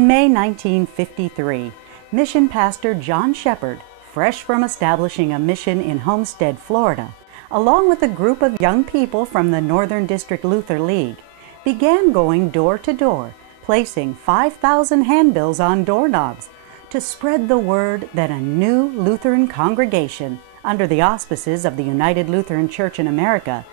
In May 1953, mission pastor John Shepard, fresh from establishing a mission in Homestead, Florida, along with a group of young people from the Northern District Luther League, began going door to door, placing 5,000 handbills on doorknobs to spread the word that a new Lutheran congregation under the auspices of the United Lutheran Church in America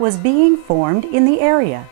was being formed in the area.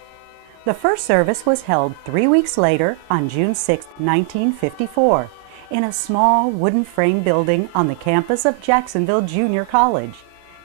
The first service was held three weeks later on June 6, 1954, in a small wooden frame building on the campus of Jacksonville Junior College,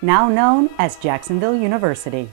now known as Jacksonville University.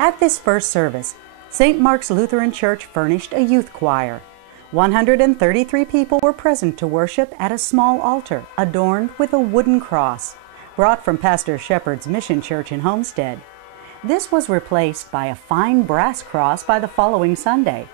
At this first service, St. Mark's Lutheran Church furnished a youth choir 133 people were present to worship at a small altar adorned with a wooden cross, brought from Pastor Shepherd's Mission Church in Homestead. This was replaced by a fine brass cross by the following Sunday.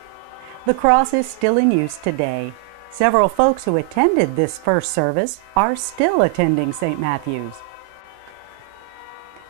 The cross is still in use today. Several folks who attended this first service are still attending St. Matthew's.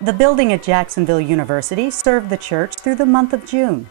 The building at Jacksonville University served the church through the month of June.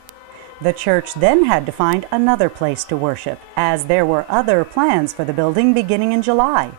The church then had to find another place to worship, as there were other plans for the building beginning in July.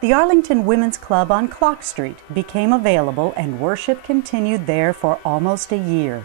The Arlington Women's Club on Clock Street became available and worship continued there for almost a year.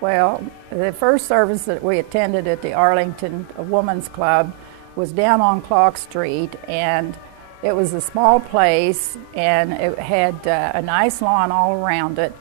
Well, the first service that we attended at the Arlington Women's Club was down on Clock Street, and it was a small place and it had uh, a nice lawn all around it.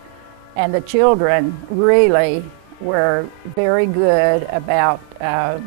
And the children really were very good about uh,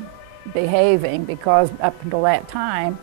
behaving because up until that time,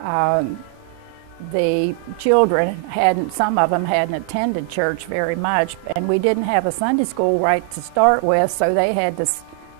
um, the children hadn't, some of them hadn't attended church very much, and we didn't have a Sunday school right to start with, so they had to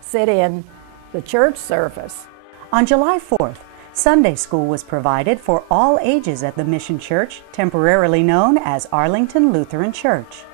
sit in the church service. On July 4th, Sunday school was provided for all ages at the Mission Church, temporarily known as Arlington Lutheran Church.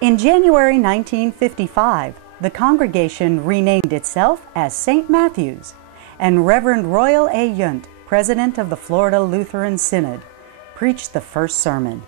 In January 1955, the congregation renamed itself as St. Matthew's, and Reverend Royal A. Yunt, president of the Florida Lutheran Synod, preached the first sermon.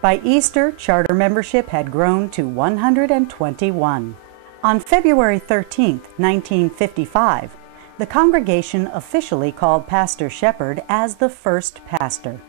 By Easter, charter membership had grown to 121. On February 13, 1955, the congregation officially called Pastor Shepherd as the first pastor.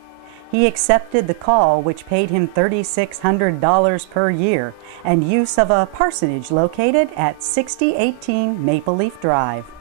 He accepted the call, which paid him $3,600 per year, and use of a parsonage located at 6018 Maple Leaf Drive.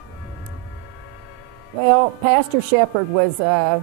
Well, Pastor Shepherd was, uh,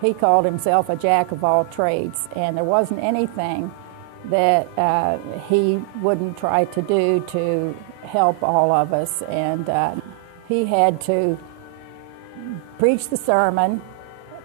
he called himself a jack of all trades, and there wasn't anything that uh, he wouldn't try to do to help all of us. And uh, he had to preach the sermon,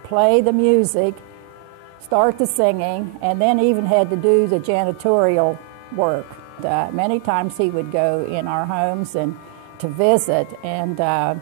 play the music, start the singing, and then even had to do the janitorial work. Uh, many times he would go in our homes and to visit, and uh,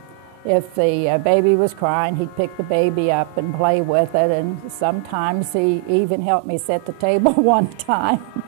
if the uh, baby was crying, he'd pick the baby up and play with it, and sometimes he even helped me set the table one time.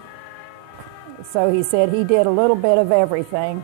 so he said he did a little bit of everything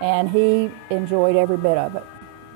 and he enjoyed every bit of it.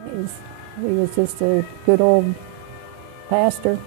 He was, he was just a good old pastor.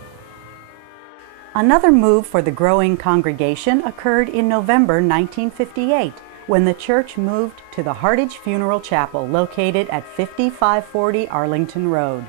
Another move for the growing congregation occurred in November 1958 when the church moved to the Hardage Funeral Chapel located at 5540 Arlington Road.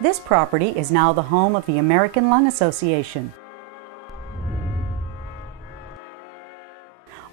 This property is now the home of the American Lung Association.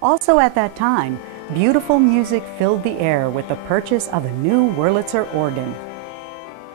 Also at that time, beautiful music filled the air with the purchase of a new Wurlitzer organ.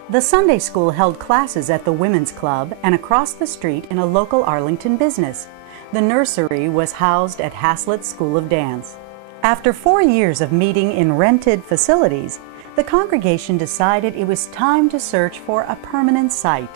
The Sunday school held classes at the Women's Club and across the street in a local Arlington business. The nursery was housed at Haslett School of Dance. After four years of meeting in rented facilities, the congregation decided it was time to search for a permanent site.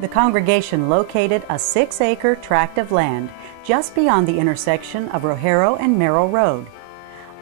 The congregation located a six acre tract of land just beyond the intersection of Rogero and Merrill Road.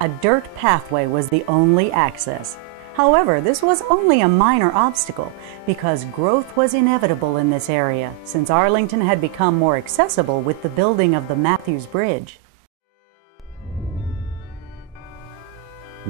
A dirt pathway was the only access. However, this was only a minor obstacle because growth was inevitable in this area since Arlington had become more accessible with the building of the Matthews Bridge.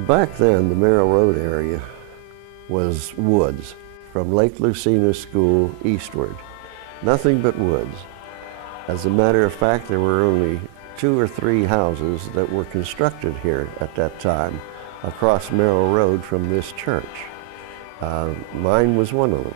Back then, the Merrill Road area was woods from Lake Lucina School eastward. Nothing but woods. As a matter of fact, there were only two or three houses that were constructed here at that time across Merrill Road from this church. Uh, mine was one of them.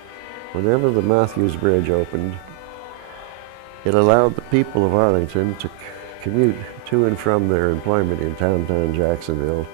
Whenever the Matthews Bridge opened, it allowed the people of Arlington to commute to and from their employment in downtown Jacksonville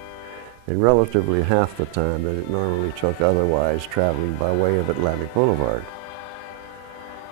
in relatively half the time that it normally took otherwise traveling by way of Atlantic Boulevard.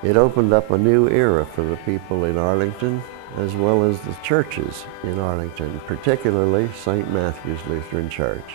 It opened up a new era for the people in Arlington as well as the churches in Arlington, particularly St. Matthew's Lutheran Church.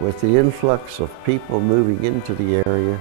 With the influx of people moving into the area,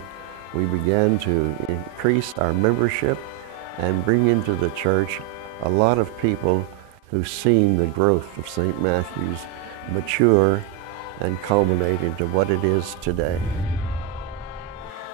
we began to increase our membership and bring into the church a lot of people who've seen the growth of St. Matthew's mature and culminate into what it is today.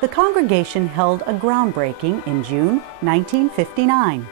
The congregation held a groundbreaking in June 1959.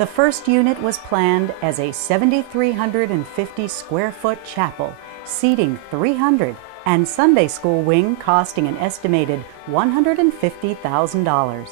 The first unit was planned as a 7,350 square foot chapel, seating 300, and Sunday school wing costing an estimated $150,000.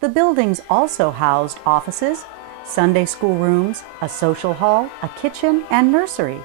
The buildings also housed offices, Sunday school rooms, a social hall, a kitchen, and nursery.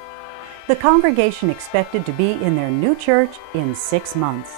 The congregation expected to be in their new church in six months.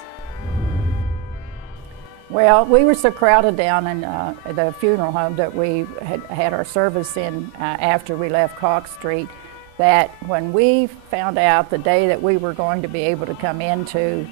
Well, we were so crowded down in uh, the funeral home that we had had our service in uh, after we left Cox Street that when we found out the day that we were going to be able to come into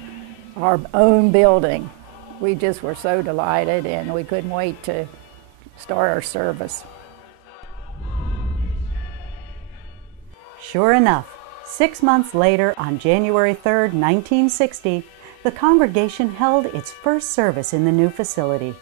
our own building, we just were so delighted and we couldn't wait to start our service. Sure enough, six months later, on January 3, 1960, the congregation held its first service in the new facility.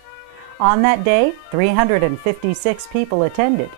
On that day, 356 people attended,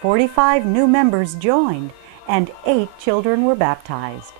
45 new members joined, and eight children were baptized.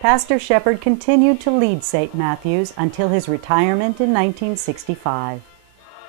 Pastor Shepard continued to lead St. Matthew's until his retirement in 1965.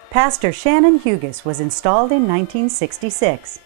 Pastor Shannon Hugus was installed in 1966.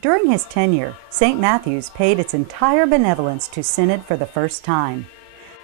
During his tenure, St. Matthew's paid its entire benevolence to Synod for the first time.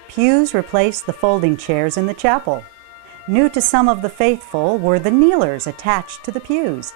Pews replaced the folding chairs in the chapel. New to some of the faithful were the kneelers attached to the pews.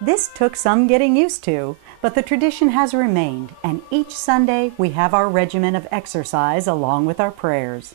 This took some getting used to, but the tradition has remained, and each Sunday we have our regimen of exercise along with our prayers.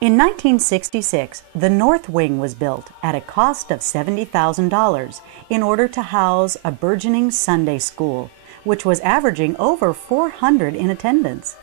In 1966, the North Wing was built at a cost of $70,000 in order to house a burgeoning Sunday school, which was averaging over 400 in attendance.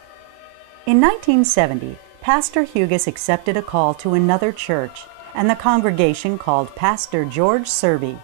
In 1970, Pastor Hugus accepted a call to another church, and the congregation called Pastor George Serby.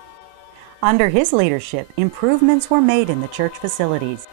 Under his leadership, improvements were made in the church facilities.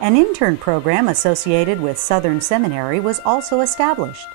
An intern program associated with Southern Seminary was also established.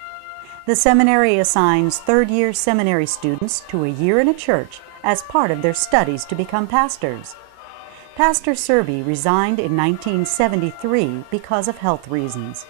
The seminary assigns third year seminary students to a year in a church as part of their studies to become pastors. Pastor Serby resigned in 1973 because of health reasons.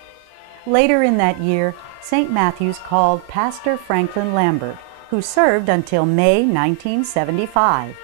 Later in that year, St. Matthew's called Pastor Franklin Lambert, who served until May 1975.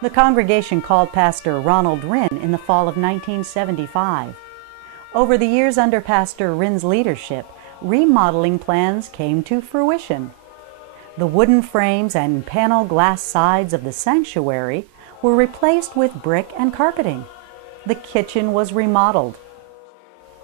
The congregation called Pastor Ronald Rinn in the fall of 1975. Over the years under Pastor Rinn's leadership, remodeling plans came to fruition. The wooden frames and panel glass sides of the sanctuary were replaced with brick and carpeting. The kitchen was remodeled.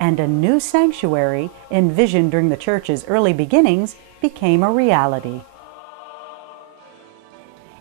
And a new sanctuary, envisioned during the church's early beginnings, became a reality.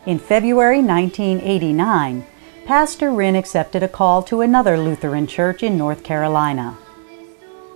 In February 1989, Pastor Rinn accepted a call to another Lutheran church in North Carolina.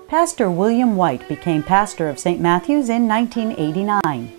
Pastor William White became pastor of St. Matthew's in 1989.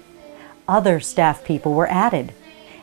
Other staff people were added.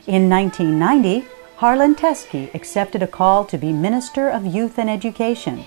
In 1990, Harlan Teskey accepted a call to be Minister of Youth and Education,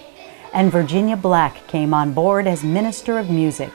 and Virginia Black came on board as Minister of Music.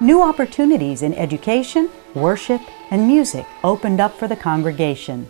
New opportunities in education, worship, and music opened up for the congregation.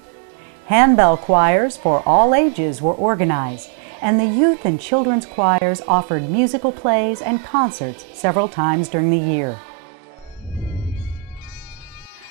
Handbell choirs for all ages were organized, and the youth and children's choirs offered musical plays and concerts several times during the year.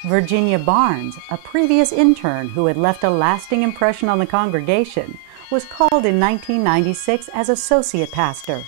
Virginia Barnes, a previous intern who had left a lasting impression on the congregation, was called in 1996 as associate pastor.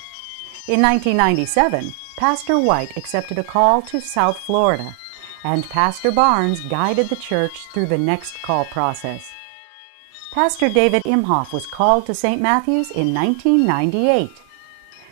In 1997, Pastor White accepted a call to South Florida, and Pastor Barnes guided the church through the next call process. Pastor David Imhoff was called to St. Matthew's in 1998.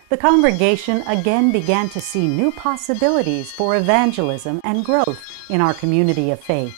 The congregation again began to see new possibilities for evangelism and growth in our community of faith.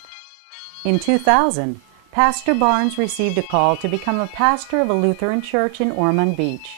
In 2000, Pastor Barnes received a call to become a pastor of a Lutheran church in Ormond Beach.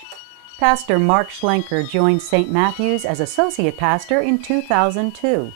Pastor Mark Schlenker joined St. Matthew's as associate pastor in 2002.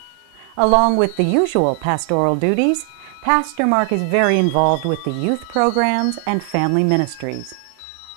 Along with the usual pastoral duties, Pastor Mark is very involved with the youth programs and family ministries.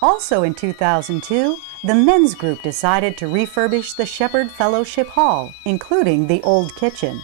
Also in 2002, the men's group decided to refurbish the Shepherd Fellowship Hall, including the old kitchen.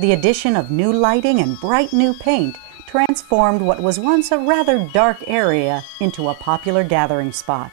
The addition of new lighting and bright new paint transformed what was once a rather dark area into a popular gathering spot.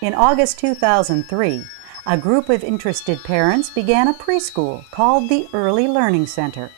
In August 2003, a group of interested parents began a preschool called the Early Learning Center.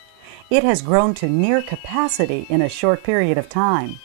It has grown to near capacity in a short period of time.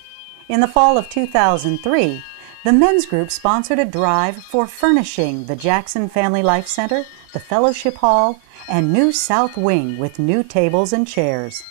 In the fall of 2003, the men's group sponsored a drive for furnishing the Jackson Family Life Center, the Fellowship Hall, and new South Wing with new tables and chairs.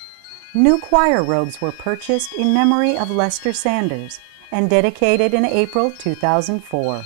New choir robes were purchased in memory of Lester Sanders and dedicated in April 2004.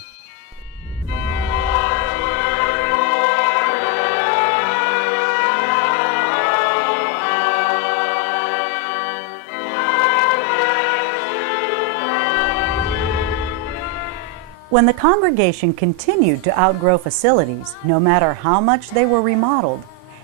When the congregation continued to outgrow facilities, no matter how much they were remodeled,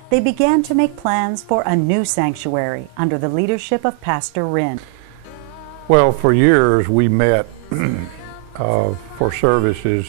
they began to make plans for a new sanctuary under the leadership of Pastor Wren. Well, for years we met uh, for services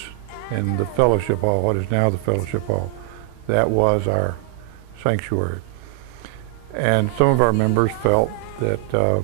in the fellowship hall, what is now the fellowship hall. That was our sanctuary. And some of our members felt that uh,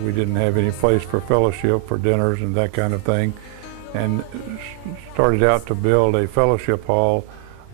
we didn't have any place for fellowship, for dinners and that kind of thing and started out to build a fellowship hall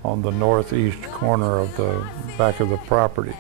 on the northeast corner of the back of the property.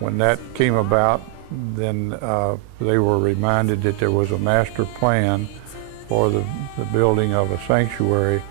When that came about, then uh, they were reminded that there was a master plan for the, the building of a sanctuary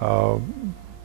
uh,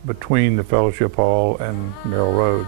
between the fellowship hall and Merrill Road.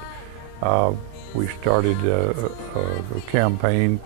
Uh, we started a, a, a campaign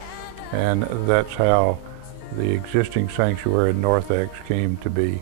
and that's how the existing sanctuary at narthex came to be.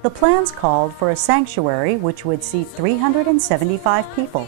The plans called for a sanctuary which would seat 375 people.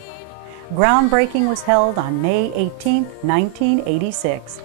Groundbreaking was held on May 18, 1986.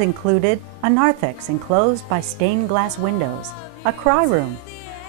Included a narthex enclosed by stained glass windows, a cry room,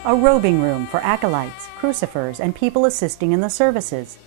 a robing room for acolytes, crucifers, and people assisting in the services,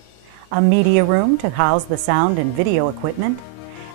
a media room to house the sound and video equipment,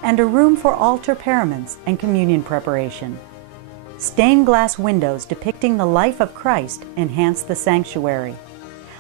and a room for altar paraments and communion preparation. Stained glass windows depicting the life of Christ enhance the sanctuary.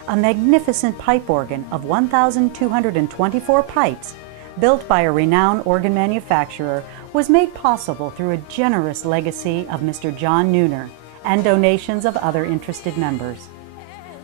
A magnificent pipe organ of 1,224 pipes, built by a renowned organ manufacturer, was made possible through a generous legacy of Mr. John Nooner and donations of other interested members.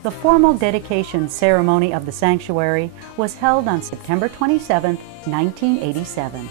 The formal dedication ceremony of the sanctuary was held on September 27, 1987.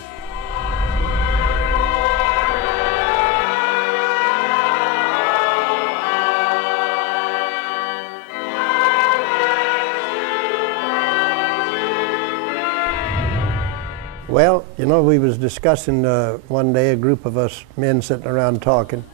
Well, you know, we was discussing uh, one day, a group of us men sitting around talking,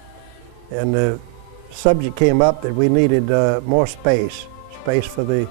and the subject came up that we needed uh, more space, space for the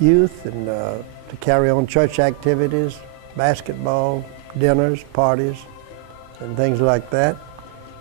youth and uh, to carry on church activities, basketball, dinners, parties, and things like that.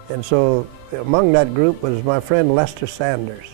And so among that group was my friend Lester Sanders.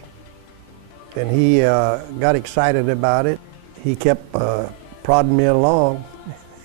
And he uh, got excited about it. He kept uh, prodding me along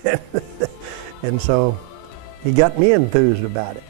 and so he got me enthused about it.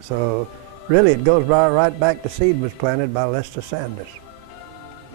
So really it goes right back to seed was planted by Lester Sanders.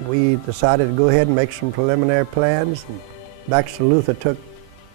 We decided to go ahead and make some preliminary plans and Baxter Luther took,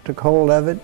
took hold of it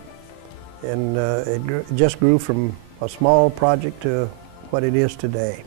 and uh, it, it just grew from a small project to what it is today.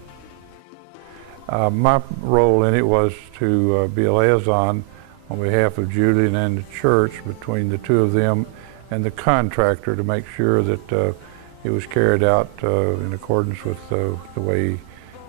Uh, my role in it was to uh, be a liaison on behalf of Julian and the church between the two of them and the contractor to make sure that uh, it was carried out uh, in accordance with uh, the way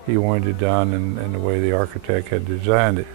he wanted it done and, and the way the architect had designed it.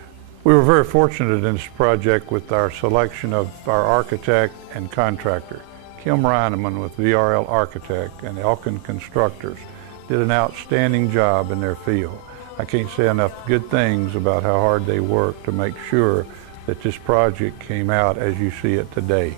We were very fortunate in this project with our selection of our architect and contractor. Kim Reineman with VRL Architect and Elkin Constructors did an outstanding job in their field. I can't say enough good things about how hard they worked to make sure that this project came out as you see it today.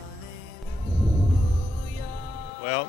Well,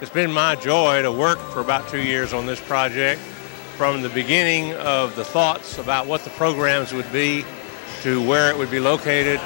it's been my joy to work for about two years on this project from the beginning of the thoughts about what the programs would be to where it would be located,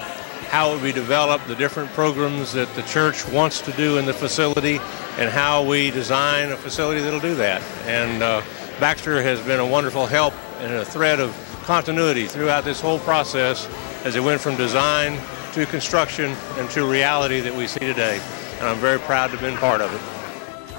how it would be developed, the different programs that the church wants to do in the facility, and how we design a facility that'll do that. And uh, Baxter has been a wonderful help and a thread of continuity throughout this whole process as it went from design to construction and to reality that we see today. And I'm very proud to have been part of it.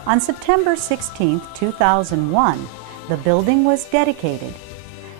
On September 16, 2001, the building was dedicated.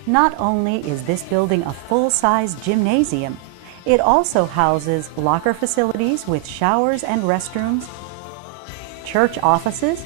Not only is this building a full-size gymnasium, it also houses locker facilities with showers and restrooms, church offices,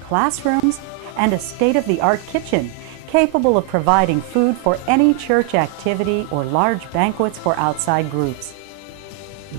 classrooms, and a state-of-the-art kitchen capable of providing food for any church activity or large banquets for outside groups.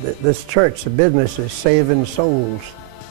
This church, the business is saving souls.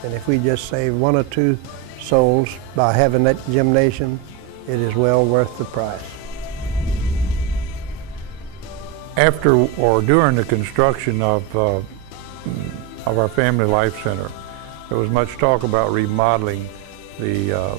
And if we just save one or two souls by having that gymnasium, it is well worth the price. After or during the construction of, uh, of our Family Life Center, there was much talk about remodeling the uh,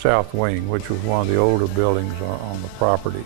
south wing, which was one of the older buildings on, on the property.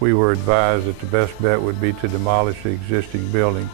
We were advised that the best bet would be to demolish the existing building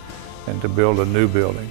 and to build a new building.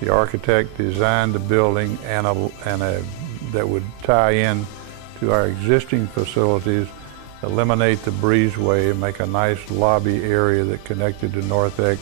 The architect designed the building and a, and a that would tie in to our existing facilities, eliminate the breezeway, and make a nice lobby area that connected to narthex,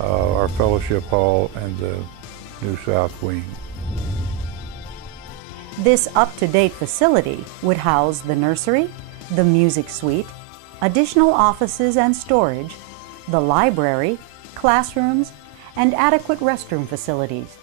uh, our fellowship hall, and the new south wing. This up-to-date facility would house the nursery, the music suite, additional offices and storage, the library, classrooms, and adequate restroom facilities.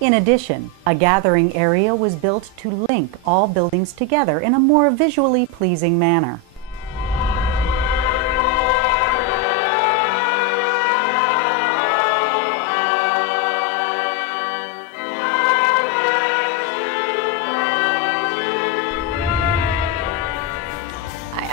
In addition, a gathering area was built to link all buildings together in a more visually pleasing manner.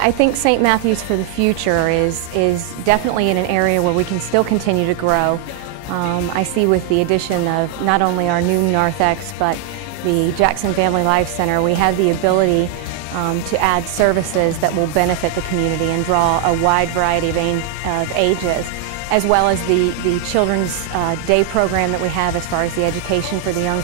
I think St. Matthew's for the future is, is definitely in an area where we can still continue to grow. Um, I see with the addition of not only our new narthex, but the Jackson Family Life Center, we have the ability um, to add services that will benefit the community and draw a wide variety of, of ages, as well as the, the children's uh, day program that we have as far as the education for the young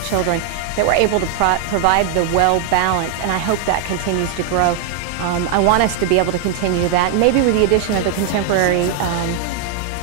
children, that we're able to pro provide the well balance, and I hope that continues to grow. Um, I want us to be able to continue that, maybe with the addition of the contemporary um,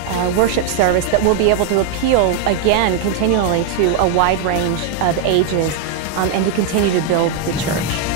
uh, worship service that we'll be able to appeal again continually to a wide range of ages um, and to continue to build the church.